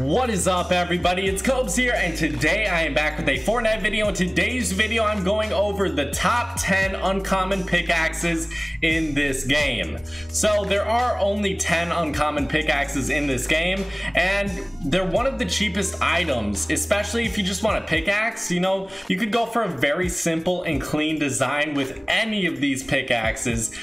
What is up everybody, it's Kobes here and today I am back with a Fortnite video. In today's video I'm going over the top 10 uncommon pickaxes in this game. So there are only 10 uncommon pickaxes in this game and they're one of the cheapest items, especially if you just want a pickaxe, you know, you could go for a very simple and clean design with any of these pickaxes.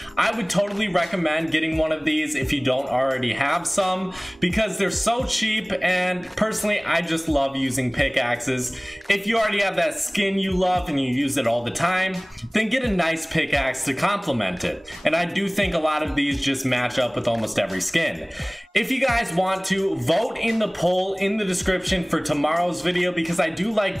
I would totally recommend getting one of these if you don't already have some because they're so cheap and and personally, I just love using pickaxes. If you already have that skin you love and you use it all the time, then get a nice pickaxe to complement it. And I do think a lot of these just match up with almost every skin. If you guys want to, vote in the poll in the description for tomorrow's video because I do like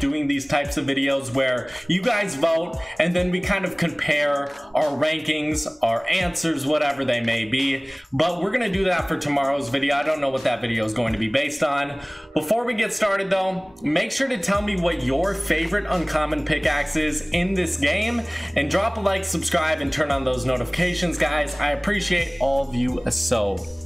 doing these types of videos where you guys vote and then we kind of compare our rankings, our answers, whatever they may be. But we're going to do that for tomorrow's video. I don't know what that video is going to be based on. Before we get started though, make sure to tell me what your favorite uncommon pickaxe is in this game and drop a like, subscribe, and turn on those notifications, guys. I appreciate all of you so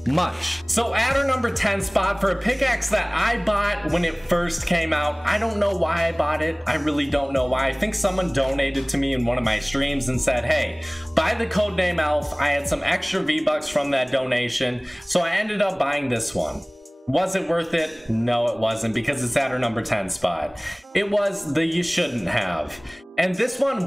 much. So at our number 10 spot for a pickaxe that I bought when it first came out, I don't know why I bought it. I really don't know why. I think someone donated to me in one of my streams and said, hey, buy the codename elf. I had some extra V-Bucks from that donation. So I ended up buying this one. Was it worth it? No, it wasn't because it's at our number 10 spot. It was the you shouldn't have. And this one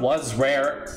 was rare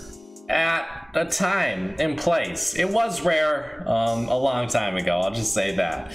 at a time and place. It was rare um, a long time ago, I'll just say that.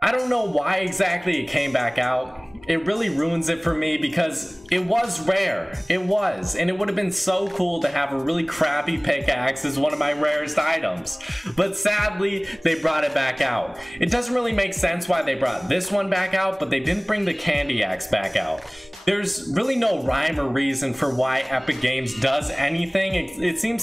I don't know why exactly it came back out. It really ruins it for me because it was rare. It was. And it would have been so cool to have a really crappy pickaxe as one of my rarest items. But sadly, they brought it back out. It doesn't really make sense why they brought this one back out, but they didn't bring the candy axe back out there's really no rhyme or reason for why Epic Games does anything. It, it, seems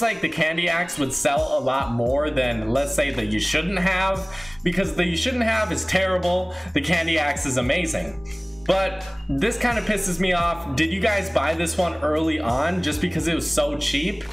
like the Candy Axe would sell a lot more than, let's say, the You Shouldn't Have, because the You Shouldn't Have is terrible, the Candy Axe is amazing. But this kind of pisses me off. Did you guys buy this one early on just because it was so cheap?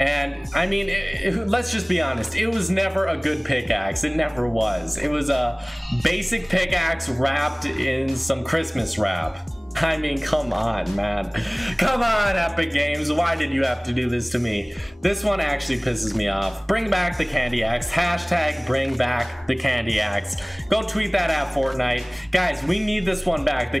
And I mean, it, it, let's just be honest, it was never a good pickaxe. It never was. It was a basic pickaxe wrapped in some Christmas wrap. I mean, come on, man. Come on, Epic Games. Why did you have to do this to me? This one actually pisses me off. Bring back the Candy Axe. Hashtag bring back the Candy Axe. Go tweet that at Fortnite. Guys, we need this one back. The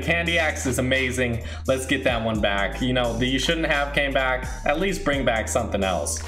Candy Axe is amazing. Let's get that one back. You know, the You Shouldn't Have came back. At least bring back something else.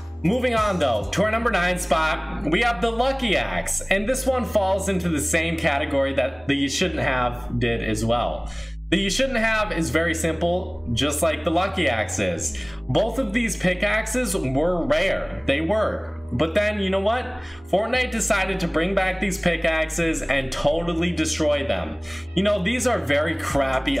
Moving on though, to our number 9 spot, we have the Lucky Axe, and this one falls into the same category that the You Shouldn't Have did as well. The you shouldn't have is very simple, just like the Lucky Axe is. Both of these pickaxes were rare. They were. But then, you know what? Fortnite decided to bring back these pickaxes and totally destroy them. You know, these are very crappy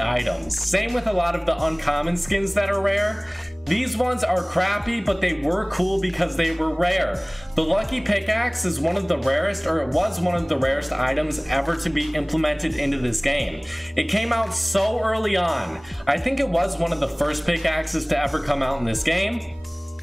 items. Same with a lot of the uncommon skins that are rare. These ones are crappy, but they were cool because they were rare. The Lucky Pickaxe is one of the rarest, or it was one of the rarest items ever to be implemented into this game. It came out so early on. I think it was one of the first pickaxes to ever come out in this game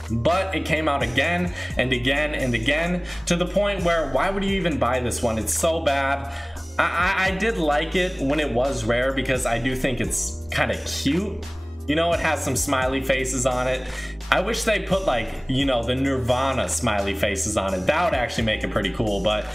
but it came out again and again and again to the point where why would you even buy this one? It's so bad. I, I, did like it when it was rare because I do think it's kind of cute you know, it has some smiley faces on it. I wish they put like, you know, the Nirvana smiley faces on it. That would actually make it pretty cool, but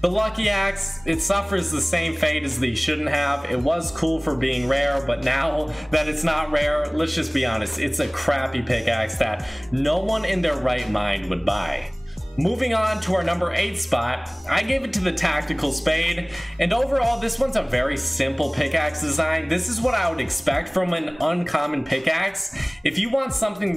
the Lucky Axe, it suffers the same fate as the Shouldn't Have. It was cool for being rare, but now that it's not rare, let's just be honest, it's a crappy pickaxe that no one in their right mind would buy. Moving on to our number 8 spot, I gave it to the Tactical Spade, and overall this one's a very simple pickaxe design. This is what I would expect from an uncommon pickaxe. If you want something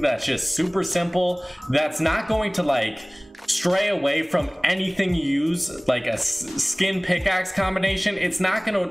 that's just super simple, that's not going to like stray away from anything you use, like a skin pickaxe combination, it's not gonna,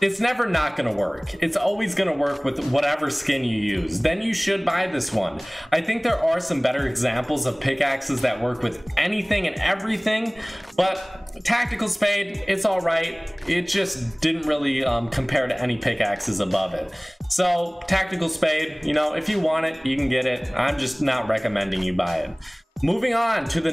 it's never not gonna work. It's always gonna work with whatever skin you use. Then you should buy this one. I think there are some better examples of pickaxes that work with anything and everything, but Tactical Spade, it's all right. It just didn't really um, compare to any pickaxes above it. So Tactical Spade, you know, if you want it, you can get it. I'm just not recommending you buy it. Moving on to the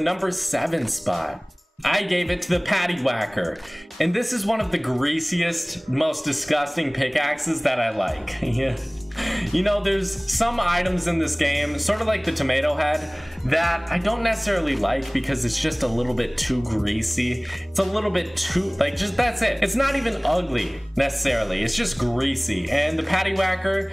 number seven spot. I gave it to the Patty Whacker. And this is one of the greasiest, most disgusting pickaxes that I like. you know, there's some items in this game, sort of like the tomato head, that I don't necessarily like because it's just a little bit too greasy. It's a little bit too, like, just that's it. It's not even ugly necessarily, it's just greasy. And the Patty Whacker,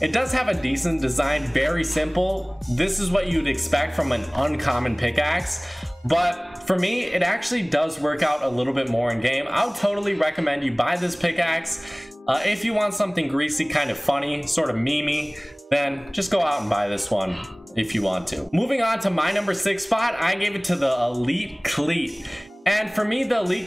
it does have a decent design, very simple. This is what you'd expect from an uncommon pickaxe. But for me, it actually does work out a little bit more in game. I would totally recommend you buy this pickaxe. Uh, if you want something greasy, kind of funny, sort of memey, then just go out and buy this one if you want to. Moving on to my number six spot, I gave it to the Elite Cleat. And for me, the Elite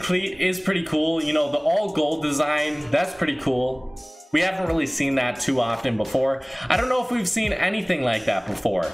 Cleat is pretty cool. You know, the all gold design, that's pretty cool. We haven't really seen that too often before. I don't know if we've seen anything like that before.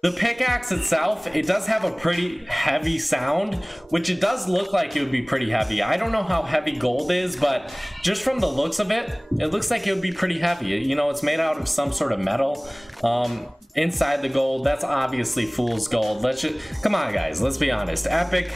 The pickaxe itself, it does have a pretty heavy sound, which it does look like it would be pretty heavy. I don't know how heavy gold is, but just from the looks of it, it looks like it would be pretty heavy. You know, it's made out of some sort of metal. Um, inside the gold, that's obviously fool's gold. Let's just, come on guys, let's be honest. Epic,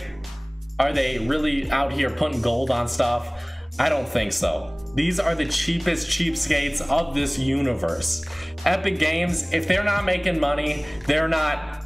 are they really out here putting gold on stuff? I don't think so. These are the cheapest cheapskates of this universe. Epic Games, if they're not making money, they're not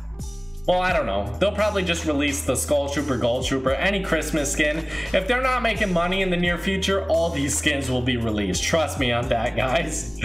well, I don't know. They'll probably just release the Skull Trooper, Gold Trooper, any Christmas skin. If they're not making money in the near future, all these skins will be released. Trust me on that, guys.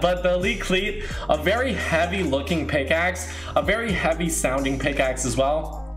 but the Elite Cleat, a very heavy looking pickaxe, a very heavy sounding pickaxe as well.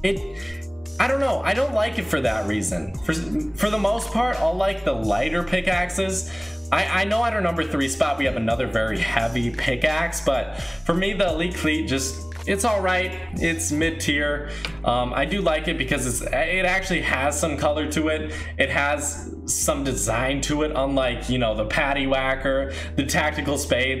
It, I don't know. I don't like it for that reason. For, for the most part, I'll like the lighter pickaxes. I, I know at our number three spot we have another very heavy pickaxe, but for me the Elite Cleat just it's all right. It's mid tier. Um, I do like it because it's it actually has some color to it. It has some design to it, unlike you know the Patty Whacker, the Tactical Spade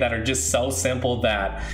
that are just so simple that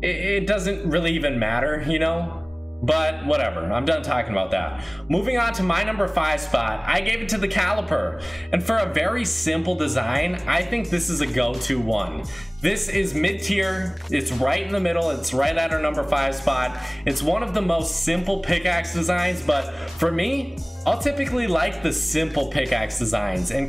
it, it doesn't really even matter. You know, but whatever, I'm done talking about that. Moving on to my number five spot, I gave it to the Caliper. And for a very simple design, I think this is a go-to one. This is mid-tier, it's right in the middle, it's right at our number five spot. It's one of the most simple pickaxe designs, but for me, I'll typically like the simple pickaxe designs, and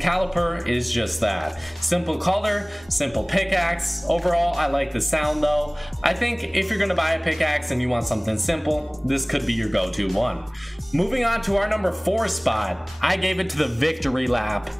Caliper is just that. Simple color, simple pickaxe. Overall, I like the sound though. I think if you're gonna buy a pickaxe and you want something simple, this could be your go-to one. Moving on to our number four spot, I gave it to the Victory Lap.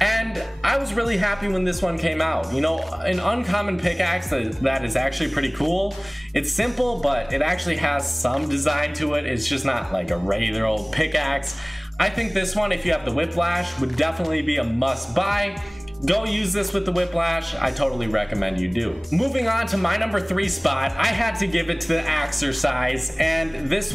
And I was really happy when this one came out. You know, an uncommon pickaxe that, is actually pretty cool. It's simple, but it actually has some design to it. It's just not like a regular old pickaxe. I think this one, if you have the Whiplash, would definitely be a must buy. Go use this with the Whiplash. I totally recommend you do. Moving on to my number three spot, I had to give it to the Axercise, and this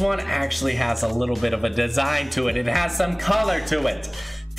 one actually has a little bit of a design to it. It has some color to it.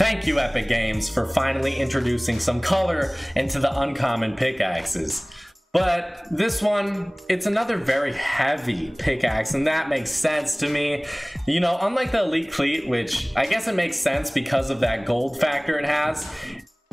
Thank you, Epic Games, for finally introducing some color into the uncommon pickaxes. But this one, it's another very heavy pickaxe, and that makes sense to me. You know, unlike the Elite Cleat, which I guess it makes sense because of that gold factor it has,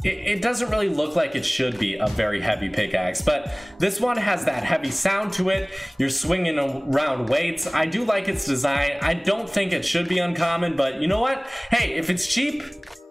it, doesn't really look like it should be a very heavy pickaxe, but this one has that heavy sound to it. You're swinging around weights. I do like its design. I don't think it should be uncommon, but you know what? Hey, if it's cheap,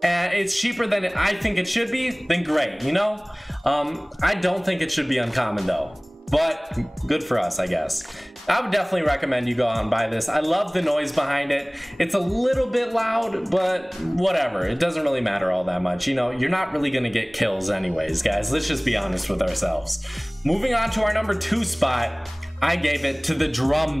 and it's cheaper than I think it should be, then great, you know? Um, I don't think it should be uncommon though, but good for us, I guess. I would definitely recommend you go out and buy this. I love the noise behind it. It's a little bit loud, but whatever. It doesn't really matter all that much. You know, you're not really gonna get kills anyways, guys. Let's just be honest with ourselves. Moving on to our number two spot, I gave it to the drum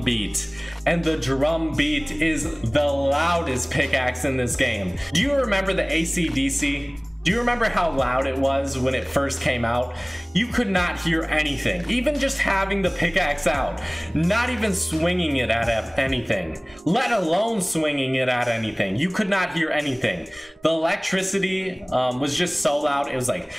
beat. And the drum beat is the loudest pickaxe in this game. Do you remember the ACDC? Do you remember how loud it was when it first came out? You could not hear anything, even just having the pickaxe out, not even swinging it at anything, let alone swinging it at anything. You could not hear anything. The electricity um, was just so loud, it was like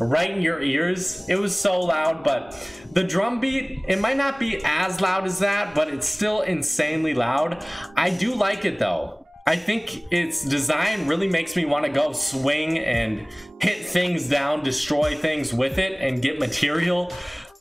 right in your ears. It was so loud, but the drum beat, it might not be as loud as that, but it's still insanely loud. I do like it though. I think its design really makes me want to go swing and hit things down, destroy things with it, and get material.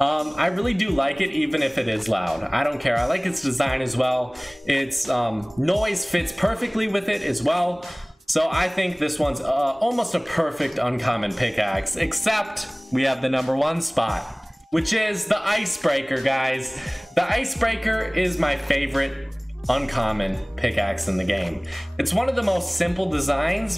Um, I really do like it, even if it is loud. I don't care. I like its design as well. Its um, noise fits perfectly with it as well. So I think this one's uh, almost a perfect uncommon pickaxe, except we have the number one spot, which is the Icebreaker, guys. The Icebreaker is my favorite uncommon pickaxe in the game. It's one of the most simple designs,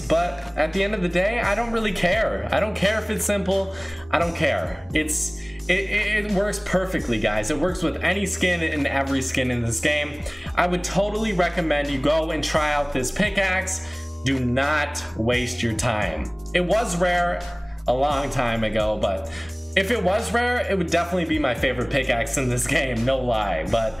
but at the end of the day, I don't really care. I don't care if it's simple. I don't care. It's it, it, works perfectly, guys. It works with any skin and every skin in this game. I would totally recommend you go and try out this pickaxe. Do not waste your time. It was rare a long time ago, but if it was rare, it would definitely be my favorite pickaxe in this game, no lie. But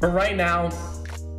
for right now,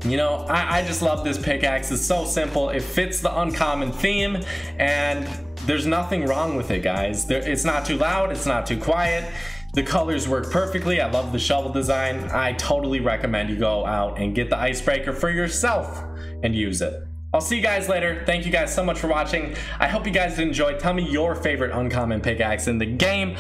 you know, I, I just love this pickaxe. It's so simple. It fits the uncommon theme and there's nothing wrong with it, guys. There, it's not too loud. It's not too quiet. The colors work perfectly. I love the shovel design. I totally recommend you go out and get the icebreaker for yourself and use it. I'll see you guys later. Thank you guys so much for watching. I hope you guys enjoyed. Tell me your favorite uncommon pickaxe in the game.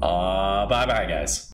Uh, bye bye, guys.